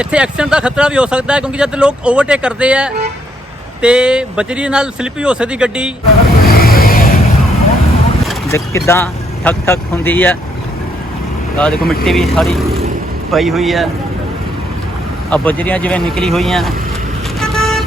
ਇੱਥੇ ਐਕਸੀਡੈਂਟ ਦਾ ਖਤਰਾ ਵੀ ਹੋ ਸਕਦਾ ਹੈ ਕਿਉਂਕਿ ਜਦ ਲੋਕ ਓਵਰਟੇਕ ਕਰਦੇ ਆ, ਤੇ ਬਜਰੀ ਨਾਲ ਸਲਿੱਪ ਵੀ ਹੋ ਸਕਦੀ ਗੱਡੀ। ਦੇਖ ਕਿਦਾਂ ਠੱਕ ਠੱਕ ਹੁੰਦੀ ਹੈ ਆ ਦੇਖੋ ਮਿੱਟੀ ਵੀ ਸਾਰੀ ਪਈ ਹੋਈ ਹੈ ਆ ਬਜਰੀਆਂ ਜਿਵੇਂ ਨਿਕਲੀ ਹੋਈਆਂ।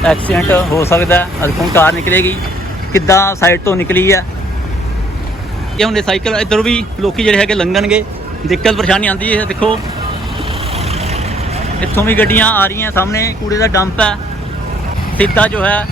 ਐਕਸੀਡੈਂਟ ਹੋ ਸਕਦਾ ਹੈ ਦੇਖੋ ਕਾਰ ਨਿਕਲੇਗੀ। ਕਿੱਦਾਂ ਸਾਈਡ ਤੋਂ ਨਿਕਲੀ ਹੈ ਇਹ ਹੁਣ ਸਾਈਕਲ, ਇੱਧਰ ਵੀ ਲੋਕੀ ਜਿਹੜੇ ਹੈਗੇ ਲੰਘਣਗੇ। ਦਿੱਕਤ ਪਰੇਸ਼ਾਨੀ ਆਉਂਦੀ ਹੈ, ਦੇਖੋ। ਇੱਥੋਂ ਵੀ ਗੱਡੀਆਂ ਆ ਰਹੀਆਂ ਸਾਹਮਣੇ, ਕੂੜੇ ਦਾ ਡੰਪ ਹੈ। ਸਿੱਧਾ ਜੋ ਹੈ,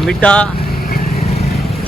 ਮਿੱਡਾ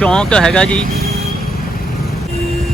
ਚੌਂਕ ਹੈਗਾ ਜੀ।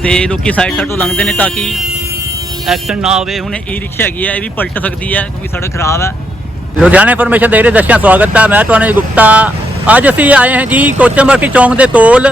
ਤੇ ਲੋਕੀ ਸਾਈਡ ਸਾਈਡ ਤੋਂ ਲੰਘਦੇ ਨੇ ਤਾਂ ਕਿ ਐਕਸੀਡੈਂਟ ਨਾ ਹੋਵੇ। ਹੁਣ ਈ ਰਿਕਸ਼ਾ ਹੈਗੀ ਹੈ, ਇਹ ਵੀ ਪਲਟ ਸਕਦੀ ਹੈ, ਕਿਉਂਕਿ ਸੜਕ ਖਰਾਬ ਹੈ। ਲੁਧਿਆਣਾ ਇਨਫੋਰਮੇਸ਼ਨ ਦੇ ਰਹੇ, ਦਰਸ਼ਕਾਂ ਸਵਾਗਤ ਹੈ। ਮੈਂ ਤੁਹਾਨੂੰ ਗੁਪਤਾ। ਅੱਜ ਅਸੀਂ ਆਏ ਹਾਂ ਜੀ ਕੋਚੰਬਰਕੀ ਚੌਂਕ ਦੇ ਕੋਲ।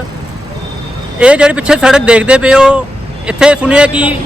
ਇਹ ਜਿਹੜੀ ਪਿੱਛੇ ਸੜਕ ਦੇਖਦੇ ਪਏ ਹੋ, ਇੱਥੇ ਸੁਣਿਆ ਕਿ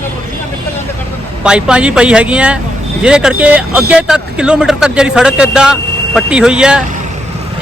ਪਾਈਪਾਂ ਜੀ ਪਈ ਹੈਗੀਆਂ। ਜਿਹਦੇ ਕਰਕੇ ਅੱਗੇ ਤੱਕ ਕਿਲੋਮੀਟਰ ਤੱਕ ਜਿਹੜੀ ਸੜਕ ਇੱਦਾਂ ਪੱਟੀ ਹੋਈ ਹੈ,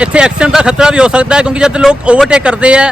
ਇੱਥੇ ਐਕਸੀਡੈਂਟ ਦਾ ਖਤਰਾ ਵੀ ਹੋ ਸਕਦਾ ਹੈ ਕਿਉਂਕਿ ਜਦ ਲੋਕ ਓਵਰਟੇਕ ਕਰਦੇ ਆ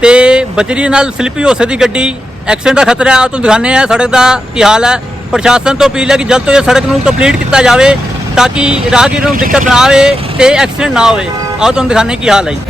ਤੇ ਬਜਰੀ ਨਾਲ ਸਲਿੱਪ ਵੀ ਹੋ ਸਕਦੀ ਗੱਡੀ ਐਕਸੀਡੈਂਟ ਦਾ ਖਤਰਾ ਆ ਤੁਹਾਨੂੰ ਦਿਖਾਉਂਦੇ ਆ ਸੜਕ ਦਾ ਕੀ ਹਾਲ ਹੈ। ਪ੍ਰਸ਼ਾਸਨ ਤੋਂ ਅਪੀਲ ਹੈ ਕਿ ਜਲਦ ਤੋਂ ਜਲਦ ਸੜਕ ਨੂੰ ਕੰਪਲੀਟ ਕੀਤਾ ਜਾਵੇ ਤਾਂ ਕਿ ਰਾਹਗੀਰ ਨੂੰ ਦਿੱਕਤ ਨਾ ਆਵੇ ਤੇ ਐਕਸੀਡੈਂਟ ਨਾ ਹੋਵੇ। ਆਓ ਤੁਹਾਨੂੰ ਦਿਖਾਉਂਦੇ ਕੀ ਹਾਲ ਹੈ ਜੀ।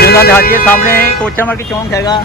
ਜਿਹਨਾਂ ਸਾਹਮਣੇ ਕੋਚਾ ਮਾਰਕੀ ਚੌਂਕ ਹੈਗਾ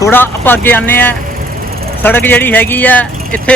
ਥੋੜਾ ਆਪਾਂ ਅੱਗੇ ਆਨੇ ਆ ਸੜਕ ਜਿਹੜੀ ਹੈਗੀ ਆ, ਇੱਥੇ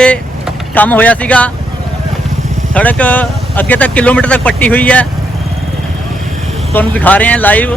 ਕੰਮ ਹੋਇਆ ਸੀਗਾ। ਸੜਕ ਅੱਗੇ ਤੱਕ ਕਿਲੋਮੀਟਰ ਤੱਕ ਪੱਟੀ ਹੋਈ ਹੈ। ਤੁਹਾਨੂੰ ਦਿਖਾ ਰਹੇ ਹਾਂ ਲਾਈਵ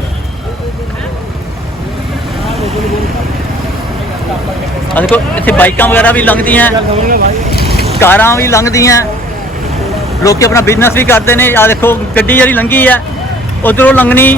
ਆ ਦੇਖੋ, ਇੱਥੇ ਬਾਈਕਾਂ ਵਗੈਰਾ ਵੀ ਲੰਘਦੀਆਂ। ਕਾਰਾਂ ਵੀ ਲੰਘਦੀਆਂ। ਲੋਕੀ ਆਪਣਾ ਬਿਜ਼ਨਸ ਵੀ ਕਰਦੇ ਨੇ। ਆ ਦੇਖੋ, ਗੱਡੀ ਜਿਹੜੀ ਲੰਘੀ ਹੈ, ਉਧਰੋਂ ਲੰਘਣੀ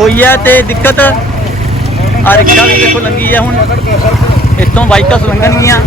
ਹੋਈ ਹੈ ਤੇ ਦਿੱਕਤ ਆ, ਰਿਕਸ਼ਾ ਵੀ ਦੇਖੋ ਲੰਘੀ ਹੈ ਹੁਣ। ਇੱਥੋਂ ਬਾਈਕਾਂ ਲੰਘਣਗੀਆਂ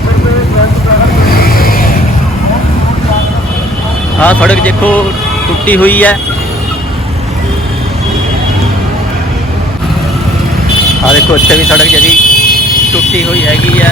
ਆ ਸੜਕ ਦੇਖੋ, ਟੁੱਟੀ ਹੋਈ ਹੈ। ਆ ਦੇਖੋ, ਇੱਥੇ ਵੀ ਸੜਕ ਜਿਹੜੀ ਟੁੱਟੀ ਹੋਈ ਹੈਗੀ ਹੈ।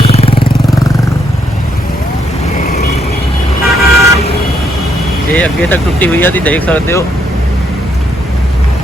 ਇਹ ਅੱਗੇ ਤੱਕ ਟੁੱਟੀ ਹੋਈ ਹੈ, ਤੁਸੀਂ ਦੇਖ ਸਕਦੇ ਹੋ।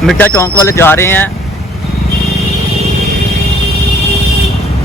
ਮਿੱਡਾ ਚੌਂਕ ਵੱਲ ਜਾ ਰਹੇ ਆ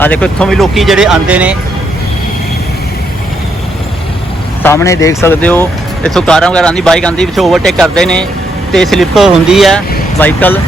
ਆ ਦੇਖੋ, ਇੱਥੋਂ ਵੀ ਲੋਕੀ ਜਿਹੜੇ ਆਂਦੇ ਨੇ। ਸਾਹਮਣੇ ਦੇਖ ਸਕਦੇ ਹੋ, ਇੱਥੋਂ ਕਾਰਾਂ ਵਗੈਰਾ ਆਂਦੀ ਬਾਈਕ ਆਂਦੀ ਵਿੱਚ ਓਵਰਟੇਕ ਕਰਦੇ ਨੇ ਤੇ ਸਲਿੱਪ ਹੁੰਦੀ ਹੈ ਵਾਹੀਕਲ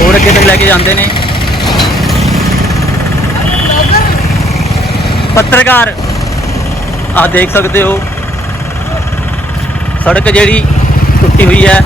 ਹੋਰ ਅੱਗੇ ਤੱਕ ਲੈ ਕੇ ਜਾਂਦੇ ਨੇ। ਪੱਤਰਕਾਰ ਆ ਦੇਖ ਸਕਦੇ ਹੋ। ਸੜਕ ਜਿਹੜੀ ਟੁੱਟੀ ਹੋਈ ਹੈ।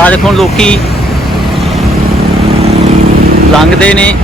ਆ ਦੇਖੋ, ਲੋਕੀ ਲੰਘਦੇ ਨੇ।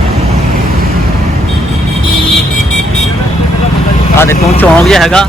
ਆ ਦੇਖੋ ਚੌਂਕ ਜਿਹਾ ਹੈਗਾ।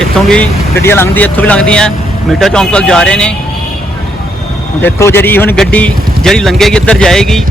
ਇੱਥੋਂ ਵੀ ਗੱਡੀਆਂ ਲੰਘਦੀਆਂ ਇੱਥੋਂ ਵੀ ਲੰਘਦੀਆਂ। ਮੀਟਾ ਚੌਂਕ ਵੱਲ ਜਾ ਰਹੇ ਨੇ। ਦੇਖੋ ਜਿਹੜੀ ਹੁਣ ਗੱਡੀ ਜਿਹੜੀ ਲੰਘੇਗੀ ਇੱਧਰ ਜਾਏਗੀ।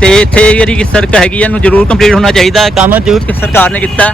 ਤੇ ਇੱਥੇ ਜਿਹੜੀ ਸੜਕ ਹੈਗੀ ਹੈ, ਇਹਨੂੰ ਜ਼ਰੂਰ ਕੰਪਲੀਟ ਹੋਣਾ ਚਾਹੀਦਾ। ਕੰਮ ਜ਼ਰੂਰ ਸਰਕਾਰ ਨੇ ਕੀਤਾ।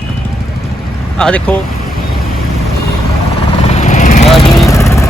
ਆ ਦੇਖੋ। ਆ ਜੀ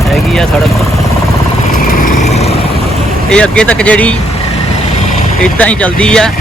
ਹੈਗੀ ਆ ਸੜਕ। ਇਹ ਅੱਗੇ ਤੱਕ ਜਿਹੜੀ ਇਦਾਂ ਹੀ ਚੱਲਦੀ ਹੈ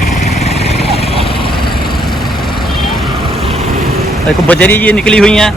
ਇੱਕ ਬਜਰੀ ਜੀ ਨਿਕਲੀ ਹੋਈਆਂ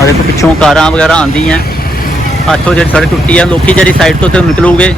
ਆ। ਦੇਖੋ ਪਿੱਛੋਂ ਕਾਰਾਂ ਵਗੈਰਾ ਆਉਂਦੀਆਂ। ਆਥੋਂ ਜਿਹੜੀ ਸੜਕ ਟੁੱਟੀ ਆ, ਲੋਕੀ ਜਿਹੜੀ ਸਾਈਡ ਤੋਂ ਤੇ ਨਿਕਲੂਗੇ।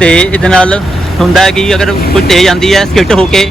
ਤੇ ਇਹਦੇ ਨਾਲ ਹੁੰਦਾ ਹੈ ਕਿ ਅਗਰ ਕੋਈ ਤੇਜ਼ ਆਂਦੀ ਹੈ, ਸਕਿੱਟ ਹੋ ਕੇ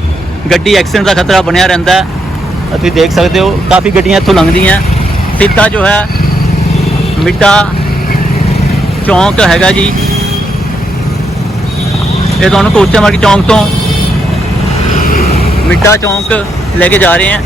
ਗੱਡੀ ਐਕਸੀਡੈਂਟ ਦਾ ਖਤਰਾ ਬਣਿਆ ਰਹਿੰਦਾ ਤੁਸੀਂ ਦੇਖ ਸਕਦੇ ਹੋ, ਕਾਫੀ ਗੱਡੀਆਂ ਇੱਥੋਂ ਲੰਘਦੀਆਂ। ਸਿੱਧਾ ਜੋ ਹੈ ਮਿੱਡਾ ਚੌਂਕ ਹੈਗਾ ਜੀ। ਇਹ ਤੁਹਾਨੂੰ ਕੋਚਾ ਮਾਰਕੀ ਚੌਂਕ ਤੋਂ ਮਿੱਡਾ ਚੌਂਕ ਲੈ ਕੇ ਜਾ ਰਹੇ ਆ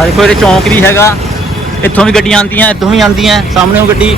ਆ ਦੇਖੋ, ਇਹਦੇ ਚੌਂਕ ਵੀ ਹੈਗਾ। ਇੱਥੋਂ ਵੀ ਗੱਡੀਆਂ ਆਉਂਦੀਆਂ, ਇੱਥੋਂ ਵੀ ਆਉਂਦੀਆਂ। ਸਾਹਮਣੇ ਉਹ ਗੱਡੀ,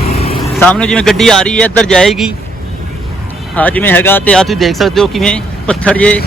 ਸਾਹਮਣੇ ਜਿਵੇਂ ਗੱਡੀ ਆ ਰਹੀ ਹੈ, ਇੱਧਰ ਜਾਏਗੀ। ਆ ਜਿਵੇਂ ਹੈਗਾ ਤੇ ਆ ਤੁਸੀਂ ਦੇਖ ਸਕਦੇ ਹੋ ਕਿਵੇਂ ਪੱਥਰ ਜੇ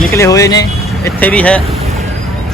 ਨਿਕਲੇ ਹੋਏ ਨੇ। ਇੱਥੇ ਵੀ ਹੈ।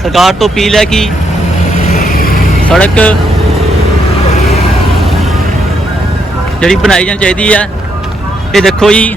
ਸਰਕਾਰ ਤੋਂ ਅਪੀਲ ਹੈ ਕਿ ਸੜਕ ਜਿਹੜੀ ਬਣਾਈ ਜਾਣੀ ਚਾਹੀਦੀ ਹੈ ਇਹ ਦੇਖੋ ਜੀ।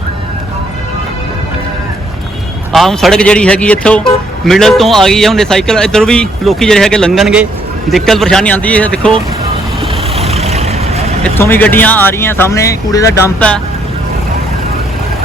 ਆਮ ਹੁਣ ਸੜਕ ਜਿਹੜੀ ਹੈਗੀ ਇੱਥੋਂ ਮਿਡਲ ਤੋਂ ਆ ਗਈ ਹੈ ਹੁਣ ਸਾਈਕਲ ਇੱਧਰ ਵੀ ਲੋਕੀ ਜਿਹੜੇ ਹੈਗੇ ਲੰਘਣਗੇ। ਦਿੱਕਤ ਪਰੇਸ਼ਾਨੀ ਆਉਂਦੀ ਹੈ, ਦੇਖੋ। ਇੱਥੋਂ ਵੀ ਗੱਡੀਆਂ ਆ ਰਹੀਆਂ ਸਾਹਮਣੇ, ਕੂੜੇ ਦਾ ਡੰਪ ਹੈ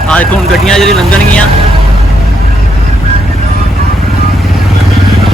ਆ ਦੇਖੋ ਹੁਣ ਗੱਡੀਆਂ ਜਿਹੜੀ ਲੰਘਣਗੀਆਂ।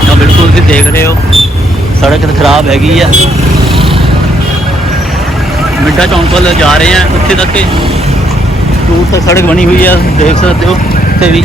ਆ ਬਿਲਕੁਲ ਤੁਸੀਂ ਦੇਖ ਰਹੇ ਹੋ, ਸੜਕ ਤਾਂ ਖਰਾਬ ਹੈਗੀ ਆ। ਮਿੱਡਾ ਚੌਂਕ ਵੱਲ ਜਾ ਰਹੇ ਆ, ਉੱਥੇ ਤੱਕ ਦੂਰ ਤੱਕ ਸੜਕ ਬਣੀ ਹੋਈ ਆ, ਦੇਖ ਸਕਦੇ ਹੋ, ਉੱਥੇ ਵੀ।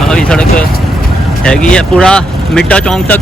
ਆਹ ਵੀ ਸੜਕ ਹੈਗੀ ਹੈ ਪੂਰਾ ਮਿੱਡਾ ਚੌਂਕ ਤੱਕ।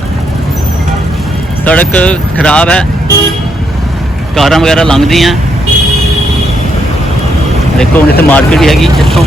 ਸੜਕ ਖਰਾਬ ਹੈ। ਕਾਰਾਂ ਵਗੈਰਾ ਲੰਘਦੀਆਂ। ਦੇਖੋ, ਹੁਣ ਇੱਥੇ ਮਾਰਕੀਟ ਵੀ ਹੈਗੀ ਇੱਥੋਂ।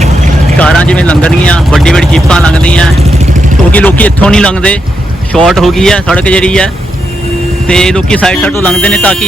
ਕਾਰਾਂ ਜਿਵੇਂ ਲੰਘਣਗੀਆਂ ਵੱਡੀ ਵੱਡੀ ਜੀਪਾਂ ਲੰਘਦੀਆਂ। ਕਿਉਂਕਿ ਲੋਕੀ ਇੱਥੋਂ ਨਹੀਂ ਲੰਘਦੇ। ਸ਼ਾਰਟ ਹੋ ਗਈ ਹੈ, ਸੜਕ ਜਿਹੜੀ ਹੈ। ਤੇ ਲੋਕੀ ਸਾਈਡ ਸਾਈਡ ਤੋਂ ਲੰਘਦੇ ਨੇ ਤਾਂ ਕਿ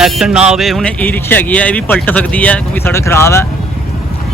ਐਕਸੀਡੈਂਟ ਨਾ ਹੋਵੇ। ਹੁਣ ਈ ਰਿਕਸ਼ਾ ਹੈਗੀ ਹੈ ਇਹ ਵੀ ਪਲਟ ਸਕਦੀ ਹੈ ਕਿਉਂਕਿ ਸੜਕ ਖਰਾਬ ਹੈ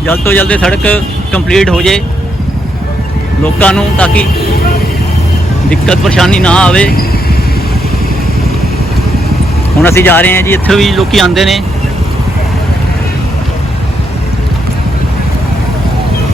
ਜਲਦ ਤੋਂ ਜਲਦ ਇਹ ਸੜਕ ਕੰਪਲੀਟ ਹੋ ਜੇ ਲੋਕਾਂ ਨੂੰ, ਤਾਂ ਕਿ ਦਿੱਕਤ, ਪਰੇਸ਼ਾਨੀ ਨਾ ਆਵੇ। ਹੁਣ ਅਸੀਂ ਜਾ ਰਹੇ ਹਾਂ ਜੀ, ਇੱਥੇ ਵੀ ਲੋਕੀ ਆਉਂਦੇ ਨੇ।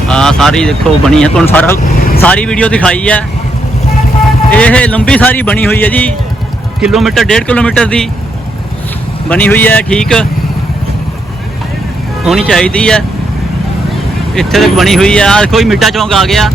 ਆ ਸਾਰੀ ਦੇਖੋ, ਬਣੀ ਹੈ ਤੁਹਾਨੂੰ ਸਾਰਾ ਸਾਰੀ ਵੀਡੀਓ ਦਿਖਾਈ ਹੈ ਇਹ ਲੰਬੀ ਸਾਰੀ ਬਣੀ ਹੋਈ ਹੈ ਜੀ। ਕਿਲੋਮੀਟਰ, ਡੇਢ ਕਿਲੋਮੀਟਰ ਦੀ ਬਣੀ ਹੋਈ ਹੈ, ਠੀਕ। ਹੋਣੀ ਚਾਹੀਦੀ ਹੈ। ਇੱਥੇ ਤੱਕ ਬਣੀ ਹੋਈ ਹੈ। ਆ ਕੋਈ ਮਿੱਟਾ ਚੌਂਕ ਆ ਗਿਆ।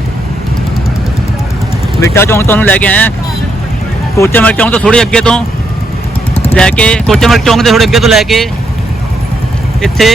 ਮਿੱਟਾ ਚੌਂਕ ਤੁਹਾਨੂੰ ਲੈ ਕੇ ਆਏ ਹਾਂ ਕੋਚਮਰ ਚੌਂਕ ਤੋਂ ਥੋੜੀ ਅੱਗੇ ਤੋਂ ਲੈ ਕੇ ਕੋਚਮਰ ਚੌਂਕ ਦੇ ਥੋੜੇ ਅੱਗੇ ਤੋਂ ਲੈ ਕੇ ਇੱਥੇ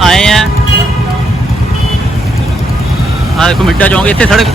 ਆਏ ਆ। ਆ ਦੇਖੋ ਮਿੱਟਾ ਚੌਂਕ ਇੱਥੇ ਸੜਕ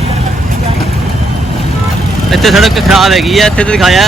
ਇੱਥੇ ਸੜਕ ਖਰਾਬ ਹੈਗੀ ਆ, ਇੱਥੇ ਤੇ ਦਿਖਾਇਆ।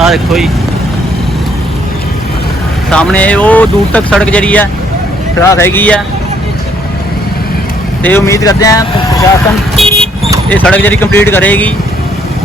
ਆ ਦੇਖੋ ਜੀ। ਸਾਹਮਣੇ ਉਹ ਦੂਰ ਤੱਕ ਸੜਕ ਜਿਹੜੀ ਆ, ਖਰਾਬ ਹੈਗੀ ਆ। ਤੇ ਉਮੀਦ ਕਰਦੇ ਆ ਪ੍ਰਸ਼ਾਸਨ ਇਹ ਸੜਕ ਜਿਹੜੀ ਕੰਪਲੀਟ ਕਰੇਗੀ,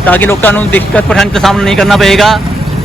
ਤਾਂ ਕਿ ਲੋਕਾਂ ਨੂੰ ਦਿੱਕਤ ਪਰੇਸ਼ਾਨੀ ਦਾ ਸਾਹਮਣਾ ਨਹੀਂ ਕਰਨਾ ਪਏਗਾ।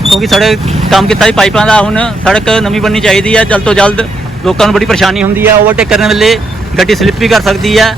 ਕਿਉਂਕਿ ਸੜਕ ਕੰਮ ਕੀਤਾ ਸੀ ਪਾਈਪਾਂ ਦਾ, ਹੁਣ ਸੜਕ ਨਵੀਂ ਬਣਨੀ ਚਾਹੀਦੀ ਹੈ ਜਲਦ ਤੋਂ ਜਲਦ ਲੋਕਾਂ ਨੂੰ ਬੜੀ ਪਰੇਸ਼ਾਨੀ ਹੁੰਦੀ ਹੈ ਓਵਰਟੇਕ ਕਰਨ ਵੇਲੇ ਗੱਡੀ ਸਲਿੱਪ ਵੀ ਕਰ ਸਕਦੀ ਹੈ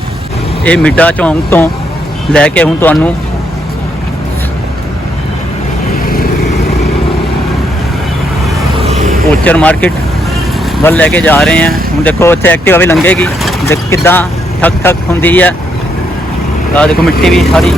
ਇਹ ਮਿੱਡਾ ਚੌਂਕ ਤੋਂ ਲੈ ਕੇ ਹੁਣ ਤੁਹਾਨੂੰ ਕੋਚਰ ਮਾਰਕੀਟ ਵੱਲ ਲੈ ਕੇ ਜਾ ਰਹੇ ਹਾਂ। ਹੁਣ ਦੇਖੋ ਇੱਥੇ ਐਕਟਿਵਾ ਵੀ ਲੰਘੇਗੀ। ਦੇਖ ਕਿੱਦਾਂ ਠੱਕ ਠੱਕ ਹੁੰਦੀ ਹੈ। ਆ ਦੇਖੋ ਮਿੱਟੀ ਵੀ ਸਾਰੀ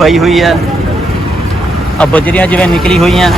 ਪਈ ਹੋਈ ਹੈ। ਆ ਬਜਰੀਆਂ ਜਿਵੇਂ ਨਿਕਲੀ ਹੋਈਆਂ।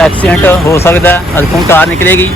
ਐਕਸੀਡੈਂਟ ਹੋ ਸਕਦਾ ਹੈ। ਅਲਕੋਂ ਕਾਰ ਨਿਕਲੇਗੀ।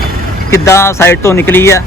ਕਿੱਦਾਂ ਸਾਈਡ ਤੋਂ ਨਿਕਲੀ ਹੈ।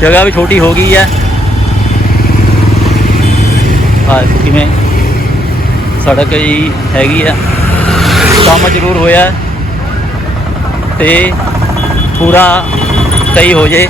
ਜਗ੍ਹਾ ਵੀ ਛੋਟੀ ਹੋ ਗਈ ਹੈ। ਆ ਕਿਵੇਂ ਸੜਕ ਹੀ ਹੈਗੀ ਆ ਕੰਮ ਜ਼ਰੂਰ ਹੋਇਆ ਤੇ ਪੂਰਾ ਸਹੀ ਹੋ ਜੇ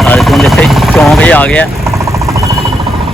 ਆ ਦੇਖੋ ਹੁਣ ਇੱਥੇ ਚੌਂਕ ਜਿਹਾ ਆ ਗਿਆ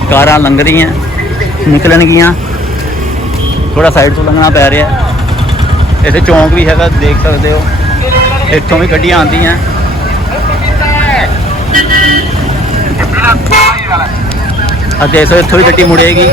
ਕਾਰਾਂ ਲੰਘ ਰਹੀਆਂ ਨਿਕਲਣਗੀਆਂ ਥੋੜਾ ਸਾਈਡ ਤੋਂ ਲੰਘਣਾ ਪੈ ਰਿਹਾ ਇੱਥੇ ਚੌਂਕ ਵੀ ਹੈਗਾ ਦੇਖ ਸਕਦੇ ਹੋ ਇੱਥੋਂ ਵੀ ਗੱਡੀਆਂ ਆਉਂਦੀਆਂ ਆ ਦੇਖੋ ਇੱਥੋਂ ਵੀ ਗੱਡੀ ਮੁੜੇਗੀ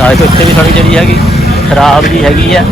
ਆ ਦੇਖੋ ਇੱਥੇ ਵੀ ਸੜਕ ਜਿਹੜੀ ਹੈਗੀ ਖਰਾਬ ਜੀ ਹੈਗੀ ਆ।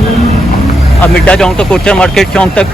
ਆ ਮਿੱਡਾ ਚੌਂਕ ਤੋਂ ਕੋਚਰ ਮਾਰਕੀਟ ਚੌਂਕ ਤੱਕ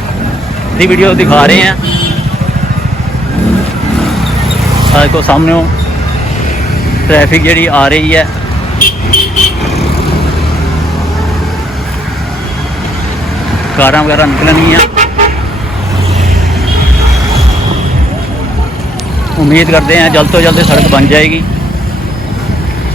ਦੀ ਵੀਡੀਓ ਦਿਖਾ ਰਹੇ ਆ। ਆ ਦੇਖੋ ਸਾਹਮਣੇ ਟ੍ਰੈਫਿਕ ਜਿਹੜੀ ਆ ਰਹੀ ਹੈ ਕਾਰਾਂ ਵਗੈਰਾ ਨਿਕਲਣਗੀਆਂ। ਉਮੀਦ ਕਰਦੇ ਹਾਂ ਜਲਦ ਤੋਂ ਜਲਦ ਸੜਕ ਬਣ ਜਾਏਗੀ।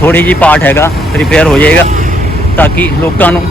ਥੋੜੀ ਜੀ ਪਾਰਟ ਹੈਗਾ ਰਿਪੇਅਰ ਹੋ ਜਾਏਗਾ। ਤਾਂ ਕਿ ਲੋਕਾਂ ਨੂੰ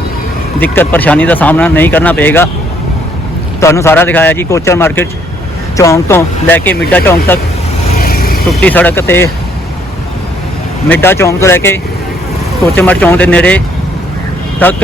ਦਿੱਕਤ ਪਰੇਸ਼ਾਨੀ ਦਾ ਸਾਹਮਣਾ ਨਹੀਂ ਕਰਨਾ ਪਏਗਾ। ਤੁਹਾਨੂੰ ਸਾਰਾ ਦਿਖਾਇਆ ਜੀ ਕੋਚਰ ਮਾਰਕੀਟ ਚੌਂਕ ਤੋਂ ਲੈ ਕੇ ਮਿੱਡਾ ਚੌਂਕ ਤੱਕ ਟੁੱਟੀ ਸੜਕ ਤੇ ਮਿੱਡਾ ਚੌਂਕ ਤੋਂ ਲੈ ਕੇ ਕੋਚਰ ਕੋਚਮਰ ਚੌਂਕ ਦੇ ਨੇੜੇ ਤੱਕ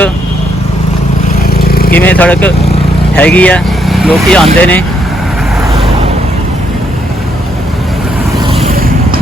ਕਿਵੇਂ ਸੜਕ ਹੈਗੀ ਆ ਲੋਕੀ ਆਉਂਦੇ ਨੇ।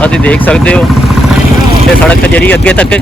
ਅਸੀਂ ਦੇਖ ਸਕਦੇ ਹੋ ਇਹ ਸੜਕ ਜਿਹੜੀ ਅੱਗੇ ਤੱਕ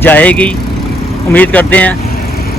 ਜਾਏਗੀ। ਉਮੀਦ ਕਰਦੇ ਹਾਂ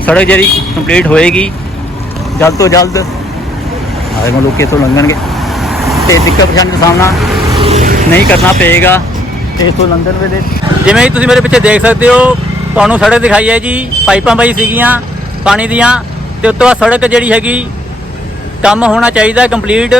ਸੜਕ ਜਿਹੜੀ ਕੰਪਲੀਟ ਹੋਏਗੀ, ਜਲਦ ਤੋਂ ਜਲਦ ਆਏਗਾ ਲੋਕੀ ਇੱਥੋਂ ਲੰਘਣਗੇ। ਤੇ ਦਿੱਕਤ ਪਰੇਸ਼ਾਨੀ ਦਾ ਸਾਹਮਣਾ ਨਹੀਂ ਕਰਨਾ ਪਏਗਾ ਇਸ ਤੋਂ ਲੰਘਣ ਵੇਲੇ। ਜਿਵੇਂ ਹੀ ਤੁਸੀਂ ਮੇਰੇ ਪਿੱਛੇ ਦੇਖ ਸਕਦੇ ਹੋ, ਤੁਹਾਨੂੰ ਸੜਕ ਦਿਖਾਈ ਹੈ ਜੀ, ਪਾਈਪਾਂ ਪਾਈ ਸੀਗੀਆਂ ਪਾਣੀ ਦੀਆਂ, ਤੇ ਉਸ ਤੋਂ ਬਾਅਦ ਸੜਕ ਜਿਹੜੀ ਹੈਗੀ, ਕੰਮ ਹੋਣਾ ਚਾਹੀਦਾ ਕੰਪਲੀਟ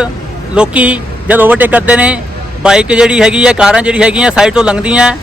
ਲੋਕੀ ਜਦ ਓਵਰਟੇਕ ਕਰਦੇ ਨੇ ਬਾਈਕ ਜਿਹੜੀ ਹੈਗੀ ਹੈ, ਕਾਰਾਂ ਜਿਹੜੀ ਹੈਗੀਆਂ ਸਾਈਡ ਤੋਂ ਲੰਘਦੀਆਂ,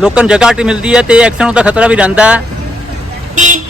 ਲੋਕਾਂ ਨੂੰ ਜਗ੍ਹਾ ਟ ਮਿਲਦੀ ਹੈ ਤੇ ਐਕਸੀਡੈਂਟ ਦਾ ਖਤਰਾ ਵੀ ਰਹਿੰਦਾ ਹੈ।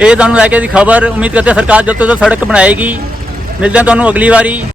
ਇਹ ਤੁਹਾਨੂੰ ਲੈ ਕੇ ਦੀ ਖਬਰ ਉਮੀਦ ਕਰਦੇ ਹਾਂ ਸਰਕਾਰ ਜਲਦ ਤੋਂ ਜਲਦ ਸੜਕ ਬਣਾਏਗੀ। ਮਿਲਦੇ ਹਾਂ ਤੁਹਾਨੂੰ ਅਗਲੀ ਵਾਰੀ।